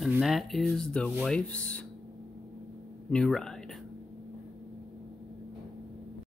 And that is the wife's new ride.